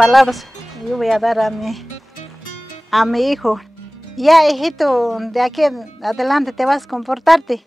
palabras yo voy a dar a mi, a mi hijo. Ya, hijito, de aquí adelante te vas a comportarte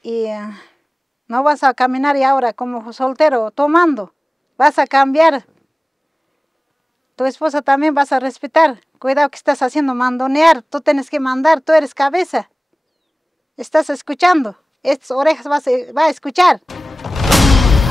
y eh, no vas a caminar y ahora como soltero tomando, vas a cambiar. Tu esposa también vas a respetar. Cuidado que estás haciendo mandonear, tú tienes que mandar, tú eres cabeza. Estás escuchando, estas orejas vas a, va a escuchar.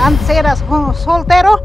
Antes eras soltero,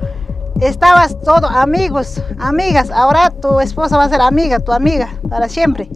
estabas todo amigos, amigas. Ahora tu esposa va a ser amiga, tu amiga, para siempre.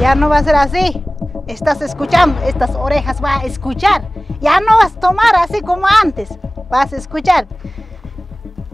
Ya no va a ser así. Estás escuchando, estas orejas va a escuchar. Ya no vas a tomar así como antes, vas a escuchar.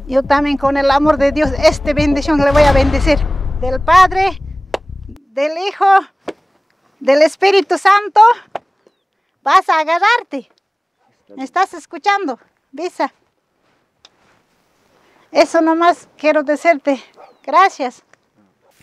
Yo también con el amor de Dios, este bendición le voy a bendecir. Del Padre, del Hijo, del Espíritu Santo, vas a agarrarte. ¿Me estás escuchando? Visa. Eso nomás quiero decirte. Gracias.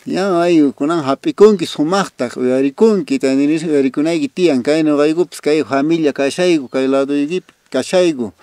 Ya ayu kunan hapikunki sumaqta uyarikunki taniris uyarikunayki tiyan kayno qaykupas kay familia kashayku kay ladoyki kashayku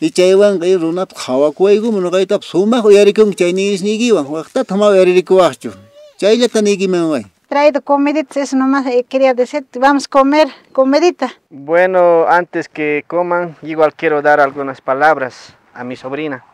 y chaywanqa y runata hawakuwaykuman nuqaytapas sumaq uyarikunki chay nirisnikiwan waqtata ma uyarikuwaqchu chayllata nikiman way traído comiditas, eso nomás quería decir, vamos a comer comidita. Bueno, antes que coman, igual quiero dar algunas palabras a mi sobrina.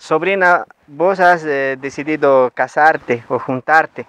Sobrina, vos has eh, decidido casarte o juntarte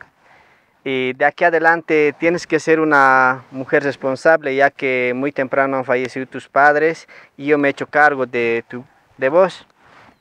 y de aquí adelante tienes que ser una mujer responsable ya que muy temprano han fallecido tus padres y yo me he hecho cargo de, tu, de vos.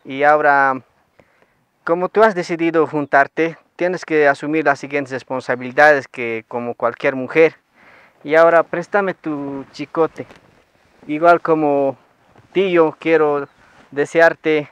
Y ahora, como tú has decidido juntarte, tienes que asumir las siguientes responsabilidades que como cualquier mujer. Y ahora préstame tu chicote. Igual como tío, quiero desearte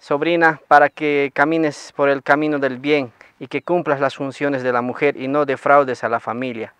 sobrina, para que camines por el camino del bien y que cumplas las funciones de la mujer y no defraudes a la familia.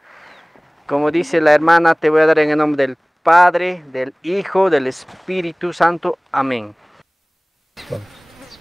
Como dice la hermana, te voy a dar en el nombre del Padre, del Hijo, del Espíritu Santo. Amén.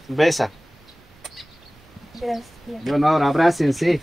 Besa. Gracias. Bueno, ahora abrácense.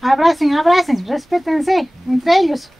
Abracen, abracen, respétense entre ellos.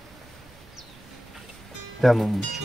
Te amo mucho.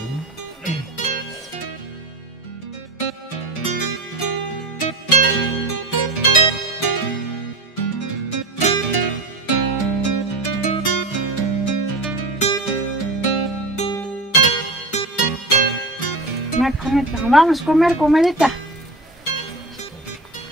Vamos a comer comidita.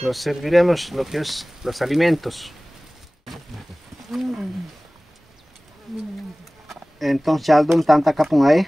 Nos serviremos lo que es los alimentos. Entonces, Aldon, tanta capun ahí.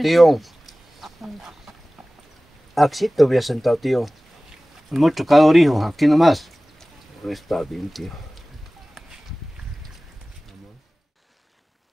Tío. Aquí te hubiera sentado, tío. mucho calor hijo aquí nomás Está bien, tío.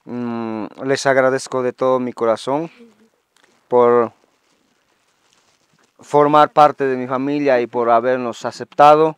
Mm, les agradezco de todo mi corazón por formar parte de mi familia y por habernos aceptado.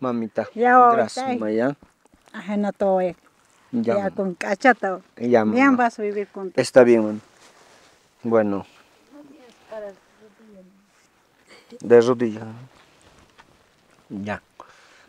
Mamita, Ya, gracias. Maya. Ajena todo. Ya, Ya con cachata. ya, Bien vas a vivir con tu Está bien, mamá. Bueno. De rodillas. Ya.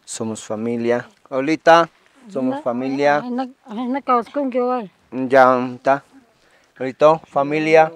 Somos familia. Ahorita somos familia. Ya está. Familia.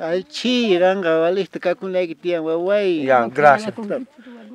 Ay chi, ranga, valiste. Ya, gracias.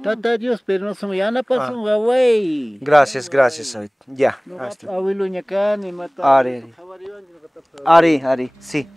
Tata Dios, pero no somos ya no pasó, guay. Gracias, gracias. Ya. Abuelo mata. Ari. Ari, Ari, sí.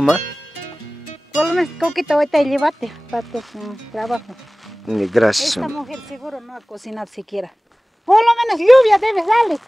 Mamá. Por lo menos coquita ahorita llévate para tu mm, trabajo. Gracias. Esta mujer seguro no va a cocinar siquiera. Por lo menos lluvia debes darle.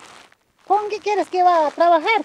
¿Con qué quieres que va a trabajar?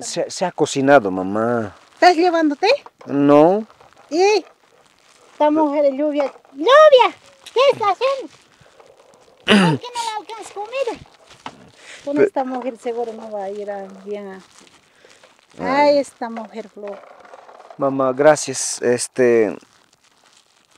Se, se ha cocinado, mamá. ¿Estás llevándote? No. Y esta mujer de lluvia. ¡Lluvia! ¿Qué está haciendo? ¿Por qué no le alcanzas comida? Con esta mujer seguro no va a ir a bien. a- Ay, esta mujer flor. Mamá, gracias. Este,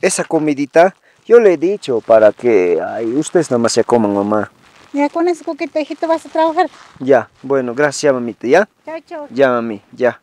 esa comidita, yo le he dicho para que ay, ustedes nada más se coman, mamá. Ya con ese coquito, hijito, vas a trabajar. Ya, bueno, gracias, mamita, ¿ya? Chao, chao. Ya, mami, ya.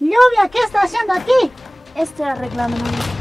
Lluvia, ¿qué está haciendo aquí? Estoy arreglando, mami.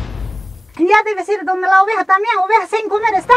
Ya debes ir donde la oveja también. Oveja sin comer está.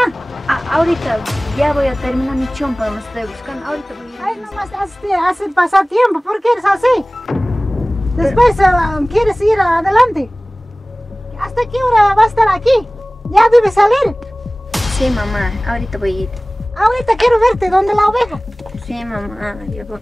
Ah, ahorita ya voy a terminar mi chompa donde estoy buscando. Ahorita voy a ir. Ay, nomás hace, hace pasar tiempo. ¿Por qué eres así? Después eh, quieres ir adelante. ¿Hasta qué hora va a estar aquí? Ya debes salir. Sí, mamá, ahorita voy a ir. Ahorita quiero verte donde la oveja. Sí, mamá, ya voy.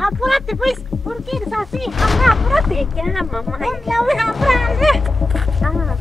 Apúrate, pues. ¿Por qué eres así? Anda, apúrate. Ya, mamá. Donde la oveja, apúrate. Ah,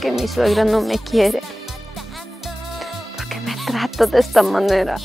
porque mi suegra no me quiere. Porque me trata de esta manera.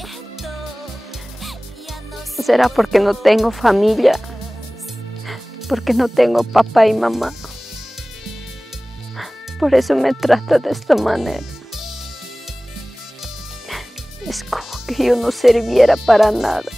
¿Será porque no tengo familia? Porque no tengo papá y mamá. Por eso me trata de esta manera. Es como que yo no sirviera para nada.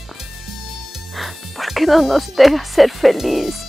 Porque no nos deja ser feliz.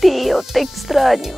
Tío, te extraño.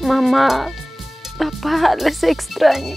Mamá, papá, les extraño.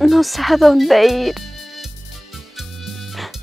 No sé a dónde ir.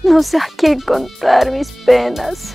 No sé a quién contar mis penas,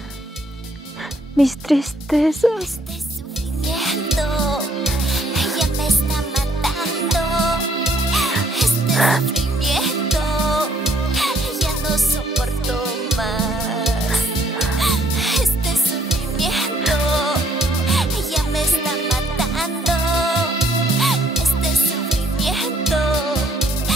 mis tristezas. Ya me está matando.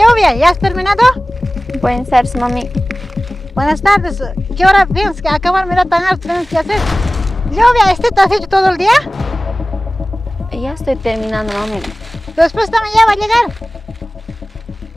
Lluvia, ¿ya has terminado? Pueden ser, mami. Buenas tardes. ¿Qué hora piensas que acabar? Mira, tan alto tienes que hacer. Lluvia, ¿este te has hecho todo el día? Ya estoy terminando, mami. Tu esposo también ya va a llegar.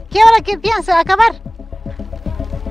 ¿Qué hora que piensas acabar?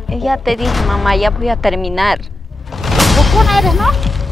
Ya te dije, mamá, ya voy a terminar. Bocuna eres, ¿no?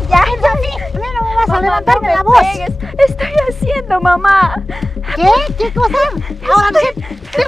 Ya, así. Mira, no me vas a levantarme no la voz. pegues. Estoy haciendo, mamá. ¿Qué? ¿Qué cosa? Ahora sí, te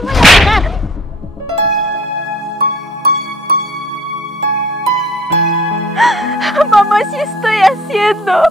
sí estoy haciendo.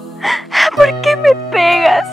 ¿Por qué me pegas?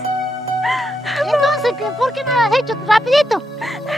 Entonces, ¿qué- ¿por qué no lo has hecho rapidito?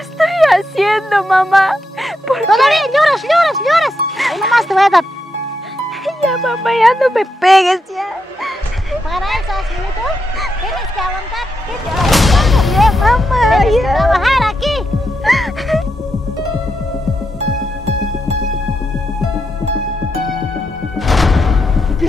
Estoy haciendo, mamá. ¿Por qué? Todavía lloras, lloras, lloras. Y nomás te voy a dar. Ya, mamá, ya no me pegues, ya. Para eso, señorito, tienes que aguantar. Tienes que aguantar. Ya, mamá, Tienes que ya. trabajar aquí.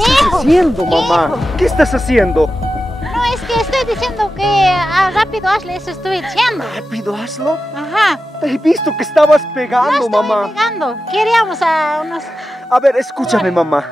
estás haciendo, mamá? ¿Qué estás haciendo? No, es que estoy diciendo que ah, rápido hazle, eso estoy diciendo. Rápido, hazlo. Ajá. Te he visto que estabas No pegando, estoy mamá. pegando. Queríamos a unos... A ver, escúchame, mamá.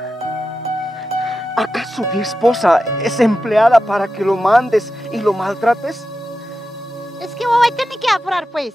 ¿Acaso mi esposa es empleada para que lo mandes y lo maltrates? Es que voy a tener que apurar, pues.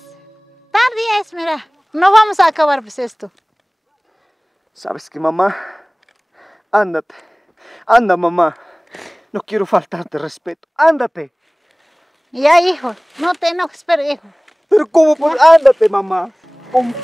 Tarde es, mira. No vamos a acabar, pues, esto. ¿Sabes qué, mamá? Ándate. Anda, mamá. No quiero faltarte respeto. Ándate. Ya, hijo. No te enojes, pero, hijo. Pero ¿cómo? Pues ándate, mamá. Vamos.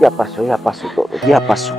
Ya pasó, ya pasó todo, ya pasó.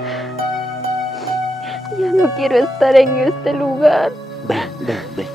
Ya no quiero estar en este lugar. Ven, ven, ven.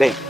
Ven.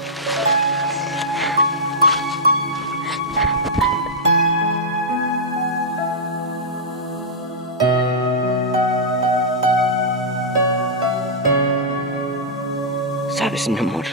Sabes, mi amor,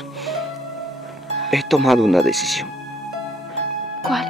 he tomado una decisión. ¿Cuál?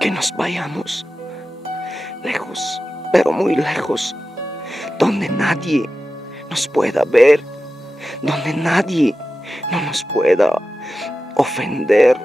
Que nos vayamos lejos, pero muy lejos, donde nadie nos pueda ver, donde nadie no nos pueda ofender,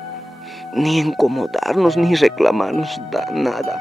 ni incomodarnos, ni reclamarnos da- nada.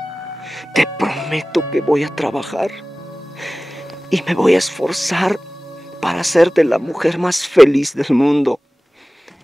Te prometo que voy a trabajar y me voy a esforzar para hacerte la mujer más feliz del mundo.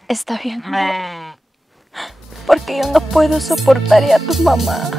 Está bien, amor. Porque yo no puedo soportar ya a tu mamá.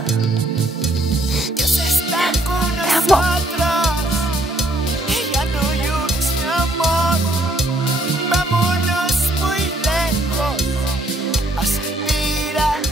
Dios está con Te amo. nosotros. Ya no llores, mi amor. Vámonos muy lejos.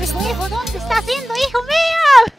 Hijo, hijo, ¿dónde estás yendo, hijo mío?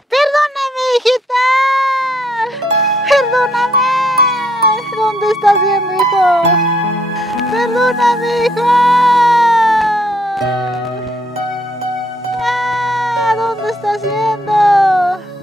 ¿Dónde estás yendo, hijo? Perdóname, hijo. Ah, ¿Dónde estás yendo?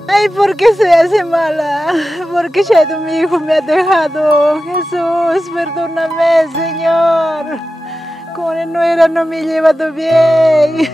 Ay, ¿por qué se hace mala? ¿Por qué Shadow, mi hijo, me ha dejado? Jesús, perdóname, Señor. Con no era, no me he llevado bien.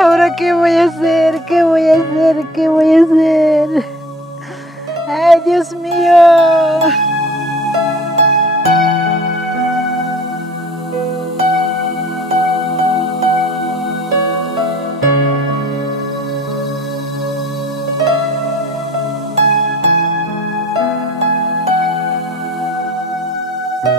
Ahora, ¿qué voy a hacer? ¿Qué voy a hacer? ¿Qué voy a hacer? Ay, Dios mío.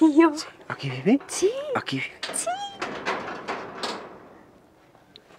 Tío. ¿Aquí vive? Sí. Aquí vive.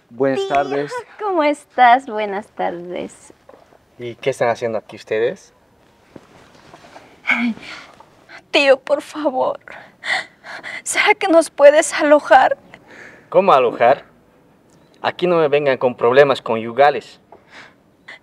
Buenas tardes. ¿Cómo estás? Buenas tardes. ¿Y qué están haciendo aquí ustedes? Tío, por favor. ¿Será que nos puedes alojar? ¿Cómo alojar? Aquí no me vengan con problemas conyugales.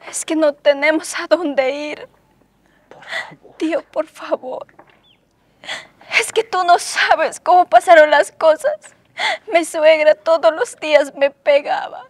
Es que no tenemos a dónde ir. Tío, por favor. Es que tú no sabes cómo pasaron las cosas. Mi suegra todos los días me pegaba.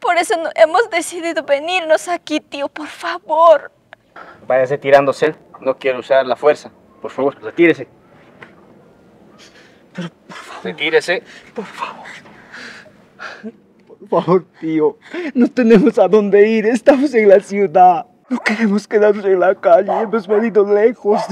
Por eso no- hemos decidido venirnos aquí, tío, por favor. Váyase tirándose. No quiero usar la fuerza. Por favor, retírese. Pero, por favor. Retírese. Por favor, tío. No tenemos a dónde ir. Estamos en la ciudad. No queremos quedarnos en la calle. Hemos venido lejos.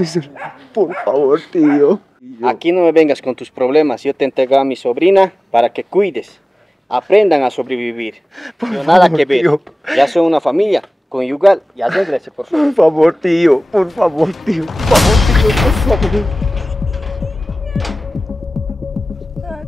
Por favor, tío. Aquí no me vengas con tus problemas. Yo te entrego a mi sobrina para que cuides. Aprendan a sobrevivir. Por Yo nada favor, que ver. tío. Ya son una familia conyugal. Y arréglese, por favor. Por favor, tío. Por favor, tío. Por favor, tío. Por favor.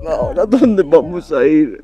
Ahora, ¿dónde vamos a ir?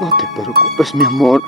No te preocupes, mi amor.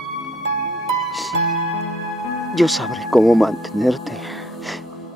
Yo sabré cómo mantenerte.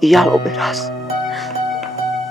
Y ya lo verás.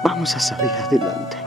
Vamos a salir adelante.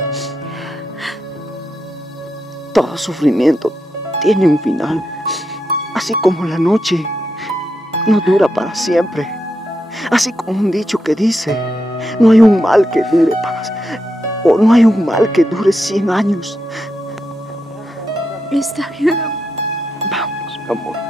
Todo sufrimiento tiene un final. Así como la noche no dura para siempre. Así como un dicho que dice, no hay un mal que dure para... O no hay un mal que dure 100 años. Está bien. Vamos, amor.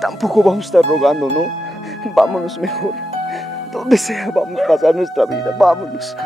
Tampoco vamos a estar rogando, ¿no? Vámonos mejor. Donde sea, vamos a pasar nuestra vida. Vámonos.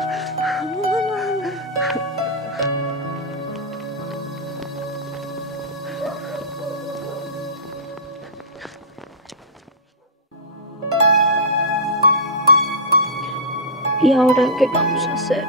¿y ahora qué vamos a hacer?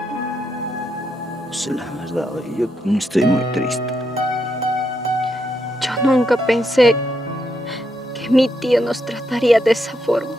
Pues la verdad, yo estoy muy triste. Nunca pensé que mi tío nos trataría de esa forma.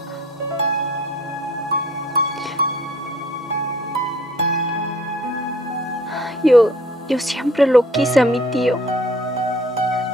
Yo Yo siempre lo quise a mi tío.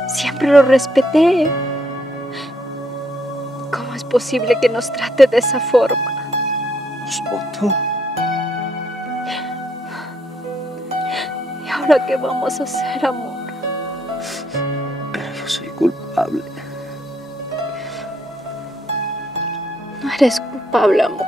Siempre lo respeté. ¿Cómo es posible que nos trate de esa forma? Otto, ¿Y ahora qué vamos a hacer, amor? Culpable. No eres culpable, amor.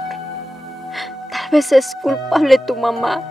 Tal vez es culpable tu mamá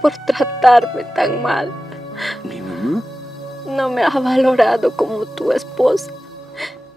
por tratarme tan mal. ¿Mi mamá? No me ha valorado como tu esposa.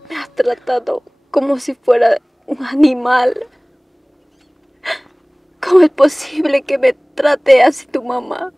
Me ha tratado como si fuera un animal. ¿Cómo es posible que me trate así tu mamá?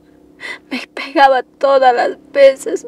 Me pegaba todas las veces.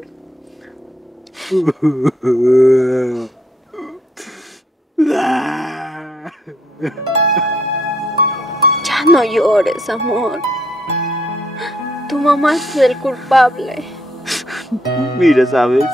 Ya no llores, amor. Tu mamá es el culpable. Mira, ¿sabes?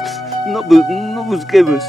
No, no busquemos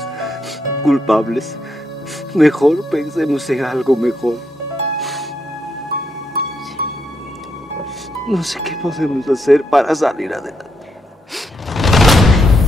culpables. Mejor pensemos en algo mejor. No sé qué podemos hacer para salir adelante.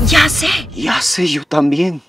Ya sé. Ya sé, yo también.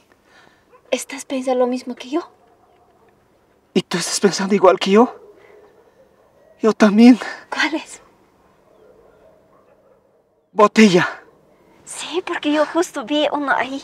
¿Estás pensando lo mismo que yo? ¿Y tú estás pensando igual que yo? Yo también. ¿Cuál es? Botella. Sí, porque yo justo vi uno ahí.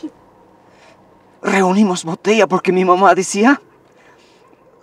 Reunimos botella porque mi mamá decía.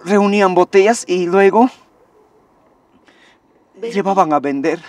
Reunían botellas y luego llevaban a vender.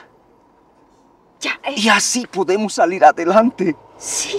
Ya, eh, Y así podemos salir adelante. Sí.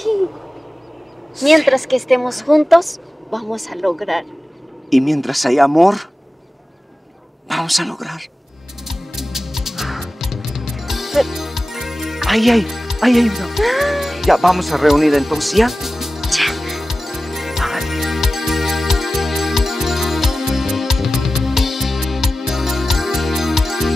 Mientras que estemos juntos, vamos a lograr. Y mientras hay amor, vamos a lograr. Ay, ay, ay, ay, no. Ya, vamos a reunir entonces, ¿ya?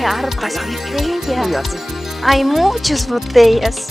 Hay hartas botellas. Hay muchas botellas.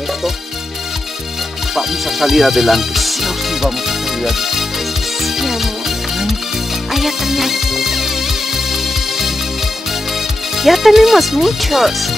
Esto vamos a salir adelante. Sí o sí vamos a salir adelante. Sí, amor. Allá también hay. Ya tenemos muchos.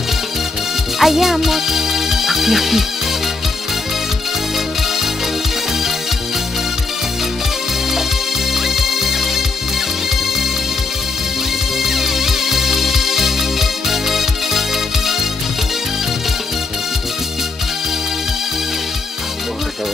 Allá, amor. Aquí, aquí.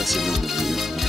Haciendo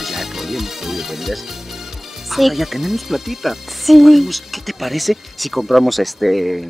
ya podíamos podido vender. Sí. Ahora ya tenemos platita. Sí. Podemos- ¿Qué te parece si compramos este...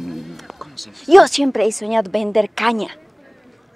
¿Cómo se llama? Yo siempre he soñado vender caña.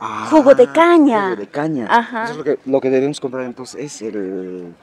Ah, Jugo de caña. Jugo de caña. Ajá. Eso es lo que, lo que debemos comprar entonces es el,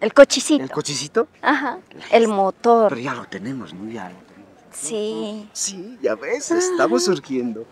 El cochecito. el cochecito. Ajá. El motor. Pero ya lo tenemos, ¿no? Ya lo tenemos. Sí. Sí, ya ves, estamos surgiendo.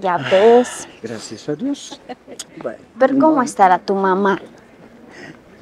Ya ves. Gracias a Dios. Bueno, Pero ¿cómo estará tu mamá?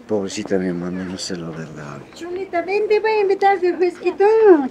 Pobrecita mi mamá, no sé la verdad. Chulita, ven, te voy a invitar de fresquito.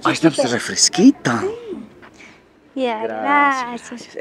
Ahí está este refresquita. Ya, gracias.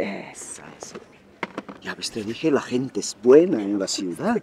Ya ves, te dije, la gente es buena en la ciudad.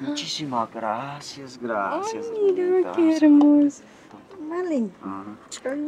Muchísimas gracias, gracias. bonitas. hermoso. Vale. Ajá.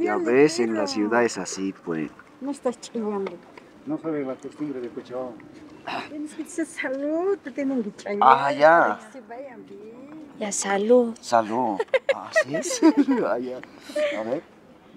Ya ves, en la ciudad es así, pues. No estás chillando. No sabe la costumbre de Cochabamba. Tienes que decir salud, te tienen que chillar. Ah, ya. para que se vayan bien. Ya, salud. Salud. Ah, sí. Ah, ya. A ver.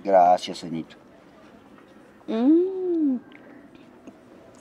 Gracias, señorito. Mm.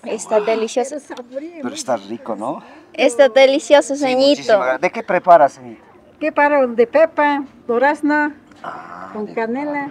Está delicioso. Pero está rico, ¿no? Está delicioso, Sí, muchísimas gracias. ¿De qué preparas, señorito? ¿Qué para? De pepa, durazno, Ah, con canela.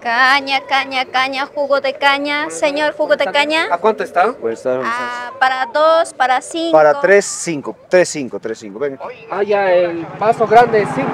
Caña, caña, caña, jugo de caña. Señor, jugo de caña. ¿A cuánto está? Pues está- Ah, para dos, para cinco. Para 3, 5. 3, 5, 3, 5. Venga. Ah, ya, el vaso grande es 5.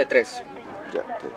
De tres.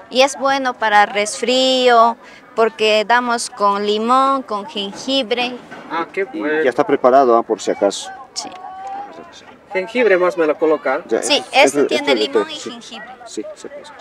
Y es bueno para resfrío, porque damos con limón, con jengibre. Ah, qué Y bueno. ya está preparado, ah, por si acaso. Sí, Jengibre más me lo colocan. Ya, sí este- este este- tiene este limón y sí. jengibre. Sí, sí, pues.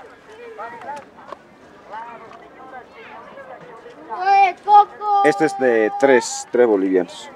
Este es de tres, tres bolivianos.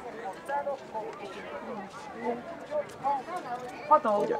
Ya.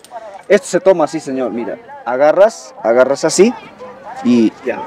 Esto se toma así, señor. Mira, agarras, agarras así y ya.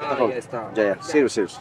Ah, ya está. Ya, ya, sirve, sirve.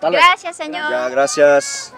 Gracias, señor. Ya, gracias.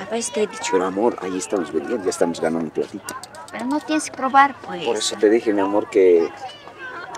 A ver, te he dicho. Pero amor, ahí estamos vendiendo, ya estamos ganando un platito. Pero no tienes que probar, pues. Por eso te dije, mi amor, que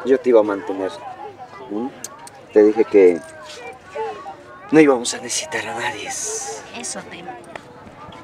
yo te iba a mantener. ¿Mm? Te dije que no íbamos a necesitar a nadie. Eso de,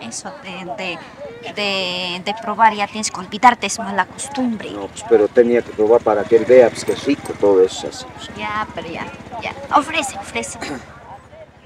eso de, de, de, de probar ya tienes que olvidarte, es mala costumbre. No, pues, pero tenía que probar para que él vea pues, que rico todo eso. Así. Ya, pero ya, ya. Ofrece, ofrece.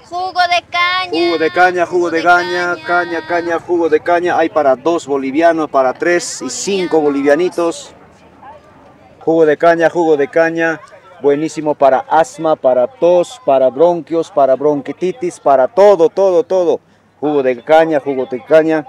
Jugo de caña. Jugo de caña, jugo de caña, caña, caña, jugo de caña. Hay para dos bolivianos, para tres y cinco bolivianitos. Jugo de caña, jugo de caña. Buenísimo para asma, para tos, para bronquios, para bronquitis, para todo, todo, todo. Jugo de caña, jugo de caña.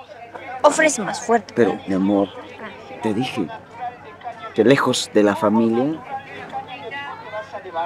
Ofrece más fuerte. Pero, mi amor, te dije que lejos de la familia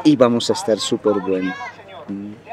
íbamos a estar súper buenos.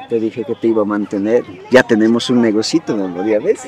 Te dije que te iba a mantener. Ya tenemos un negocito, mi amor, ¿ya ves?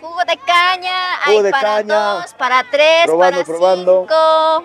Jugo de caña, Jugo hay de para caña. dos, para tres, Probando, para probando. cinco.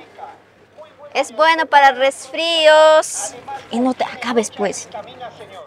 Es bueno para resfríos. Y no te acabes, pues.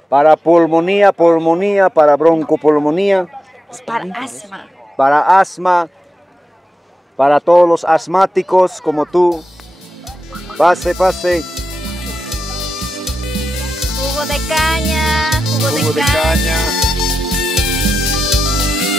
Para pulmonía, pulmonía, para broncopulmonía, Es para asma. Para asma, para todos los asmáticos como tú. Pase, pase. Jugo de caña, jugo, Jugo de, de caña. caña.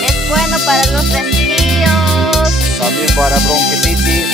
Es bueno para los resfríos, También para bronquitis,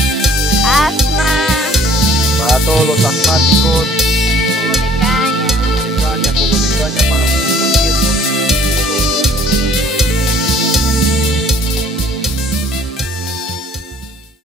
asma. para todos los asmáticos.